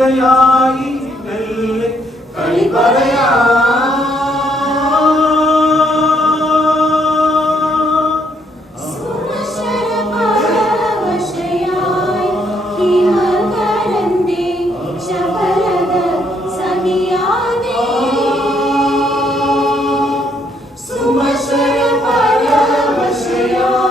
கருணையாய் மெல்ல கழிப்பறையாய்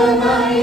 ദേശമായ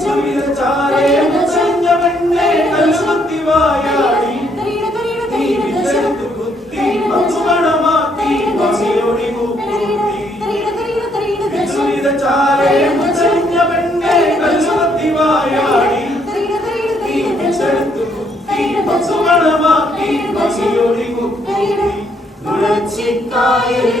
കുറിച്ചിക്കായലിൽ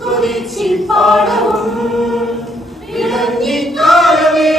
കുറിച്ചിപ്പാടവും ഇടഞ്ഞിക്കാലമേ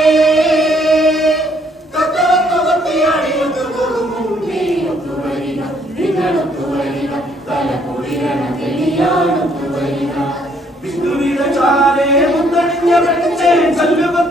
ചാരേ മുത്തടിഞ്ഞ പെട്ടേ ചൊല്ലുക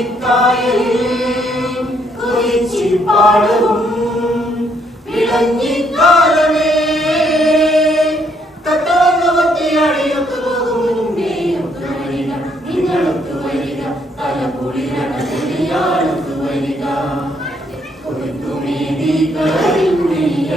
കുളിക്കായൽ കുളിച്ചി പാടവും വിളഞ്ഞിക്കാലമേ തത്തവത്തിയാടിയൊക്കെ പോകും. മുമ്പേ ഒക്കെ വരിക നിങ്ങളൊക്കെ വരിക തല കുളിരണയാളൊക്കെ വരിക.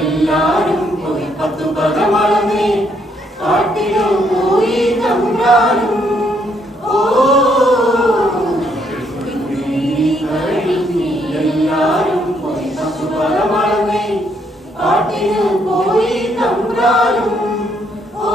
എല്ലാരും പോയി പത്തു പകമളന്നേ പാട്ടിലും പോയി തമ്പ്രാനും. ഓ കാട്ടിനു പോയി തമ്പ്രാനും. ഓ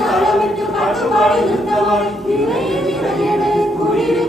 കളമിട്ട് പാട്ടുപാടി നൃത്തമായി നിറയെ നിറയത് കുഴിര്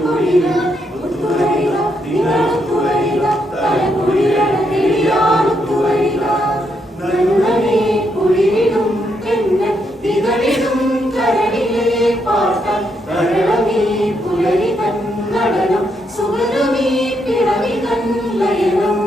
సన్నిలయనం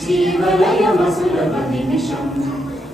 జీవలయమసులభ నిమిషం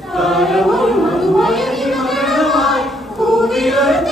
కాలవోర్ మధుమయ విమరణమాయ్ పూవిలొడు